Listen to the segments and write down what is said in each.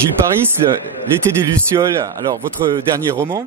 Gilles Paris, L'été des Lucioles, alors votre dernier roman,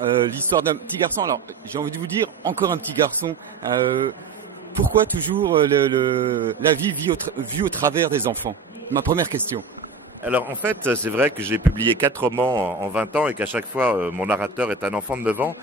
euh, l'histoire d'un petit garçon. Alors j'ai envie de vous dire, encore un petit garçon. Euh, pourquoi toujours euh, la vie vue au, au travers des enfants? Ma première question. Alors en fait, c'est vrai que j'ai publié quatre romans en 20 ans et qu'à chaque fois, mon narrateur est un enfant de 9 ans.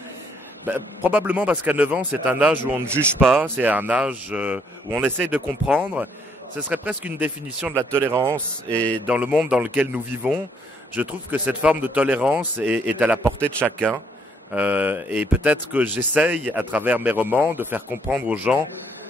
Ben, probablement parce qu'à 9 ans, c'est un âge où on ne juge pas, c'est un âge où on essaye de comprendre ce serait presque une définition de la tolérance. Et dans le monde dans lequel nous vivons, je trouve que cette forme de tolérance est, à la portée de chacun. Euh, et peut-être que j'essaye, à travers mes romans, de faire comprendre aux gens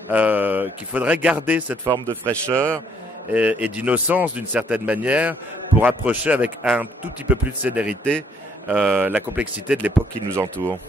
euh, qu'il faudrait garder cette forme de fraîcheur et, et d'innocence d'une certaine manière pour approcher avec un tout petit peu plus de sévérité euh, la complexité de l'époque qui nous entoure.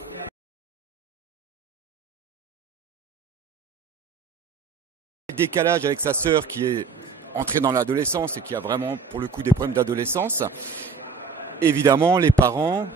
Décalage avec sa sœur qui est entrée dans l'adolescence et qui a vraiment pour le coup des problèmes d'adolescence. Évidemment, les parents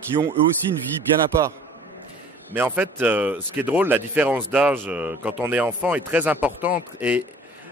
qui ont eux aussi une vie bien à part. Mais en fait, euh, ce qui est drôle, la différence d'âge euh, quand on est enfant est très importante et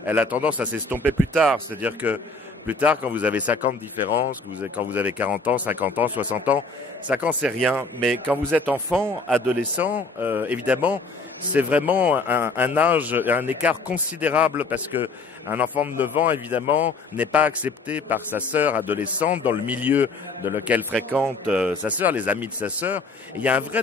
elle a tendance à s'estomper plus tard. C'est-à-dire que plus tard, quand vous avez 50 différences, quand vous avez 40 ans, 50 ans, 60 ans, 5 ans, c'est rien. Mais quand vous êtes enfant, adolescent, euh, évidemment, c'est vraiment un, âge, un écart considérable parce que un enfant de 9 ans, évidemment, n'est pas accepté par sa sœur adolescente dans le milieu de lequel fréquente euh, sa sœur, les amis de sa sœur. Il y a un vrai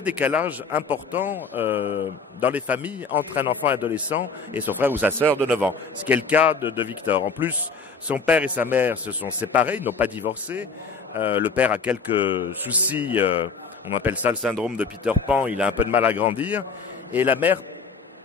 décalage important euh, dans les familles entre un enfant adolescent et son frère ou sa sœur de 9 ans, ce qui est le cas de, de Victor. En plus, son père et sa mère se sont séparés, ils n'ont pas divorcé. Euh, le père a quelques soucis, euh, on appelle ça le syndrome de Peter Pan, il a un peu de mal à grandir. Et la mère,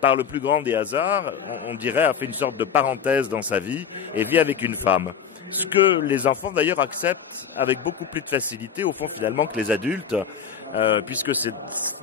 par le plus grand des hasards, on, dirait, a fait une sorte de parenthèse dans sa vie et vit avec une femme. Ce que les enfants d'ailleurs acceptent avec beaucoup plus de facilité au fond finalement que les adultes, euh, puisque c'est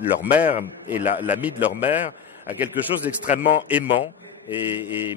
leur mère et l'ami de leur mère a quelque chose d'extrêmement aimant et,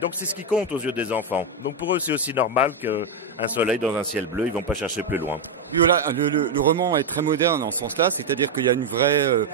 donc c'est ce qui compte aux yeux des enfants. Donc pour eux c'est aussi normal qu'un soleil dans un ciel bleu, ils vont pas chercher plus loin. Voilà, le, roman est très moderne en ce sens-là, c'est-à-dire qu'il y a une vraie, euh,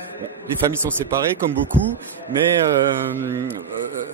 les familles sont séparées comme beaucoup, mais euh, euh,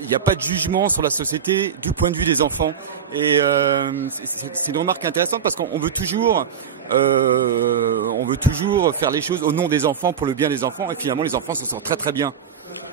il n'y a pas de jugement sur la société du point de vue des enfants. Et c'est une remarque intéressante parce qu'on veut toujours, on veut toujours faire les choses au nom des enfants pour le bien des enfants, et finalement les enfants s'en sortent très très bien.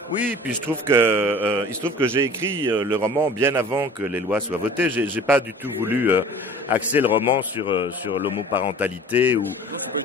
Oui, puis je trouve que euh, il se trouve que j'ai écrit euh, le roman bien avant que les lois soient votées. J'ai, j'ai pas du tout voulu euh, axer le roman sur euh, sur l'homoparentalité ou,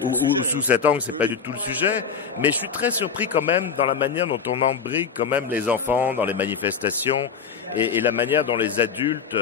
ou, ou, sous cet angle, c'est pas du tout le sujet. Mais je suis très surpris quand même dans la manière dont on embrique quand même les enfants dans les manifestations et, et la manière dont les adultes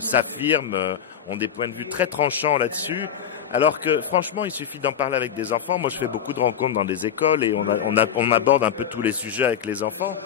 s'affirment, ont des points de vue très tranchants là-dessus. Alors que franchement, il suffit d'en parler avec des enfants. Moi, je fais beaucoup de rencontres dans des écoles et on, aborde un peu tous les sujets avec les enfants.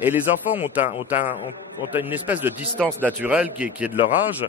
Et les enfants ont, un, ont, un, ont une espèce de distance naturelle qui est, de leur âge.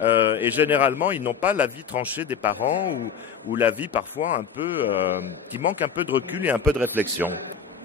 Euh, et généralement, ils n'ont pas la vie tranchée des parents ou, la vie parfois un peu euh, qui manque un peu de recul et un peu de réflexion.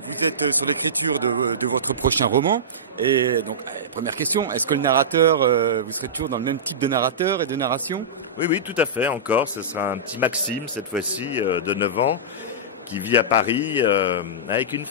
Vous êtes euh, sur l'écriture de, votre prochain roman. Et donc, première question, est-ce que le narrateur, vous serez toujours dans le même type de narrateur et de narration? Oui, oui, tout à fait, encore. Ce sera un petit Maxime, cette fois-ci, euh, de 9 ans, qui vit à Paris, euh, avec une,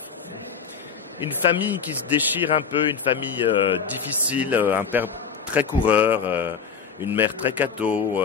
une famille qui se déchire un peu, une famille difficile, un père très coureur, une mère très cato,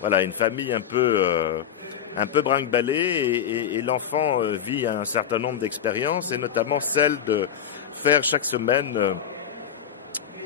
voilà, une famille un peu un peu brinque-ballé et, l'enfant euh, vit un certain nombre d'expériences et notamment celle de faire chaque semaine euh,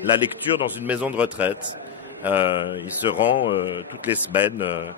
la lecture dans une maison de retraite. Euh, il se rend euh, toutes les semaines euh,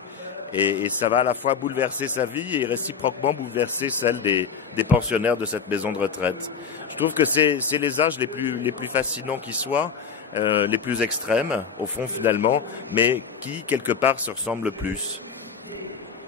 et, et, ça va à la fois bouleverser sa vie et réciproquement bouleverser celle des, des pensionnaires de cette maison de retraite. Je trouve que c'est les âges les plus, les plus fascinants qui soient, euh, les plus extrêmes au fond finalement, mais qui quelque part se ressemblent le plus.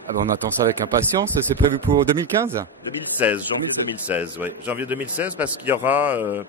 Ah ben on attend ça avec impatience. C'est prévu pour 2015 2016, janvier 2016, oui. Janvier 2016 parce qu'il y aura, euh,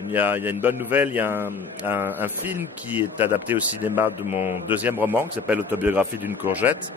il, y a, il y a une bonne nouvelle, il y a un, un, un, film qui est adapté au cinéma de mon deuxième roman qui s'appelle Autobiographie d'une courgette,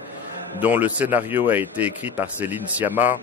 dont le scénario a été écrit par Céline Sciamma,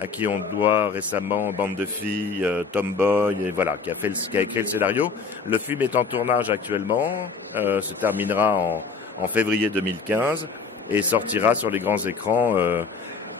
à qui on doit récemment Bande de filles, euh, Tomboy, et voilà, qui a, fait le, qui a écrit le scénario. Le film est en tournage actuellement, euh, se terminera en, en février 2015 et sortira sur les grands écrans euh,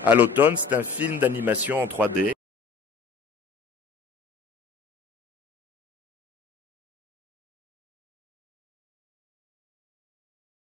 à l'automne. C'est un film d'animation en 3D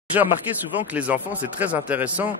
J'ai remarqué souvent que les enfants, c'est très intéressant,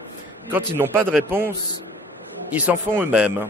quand ils n'ont pas de réponse, ils s'en font eux-mêmes.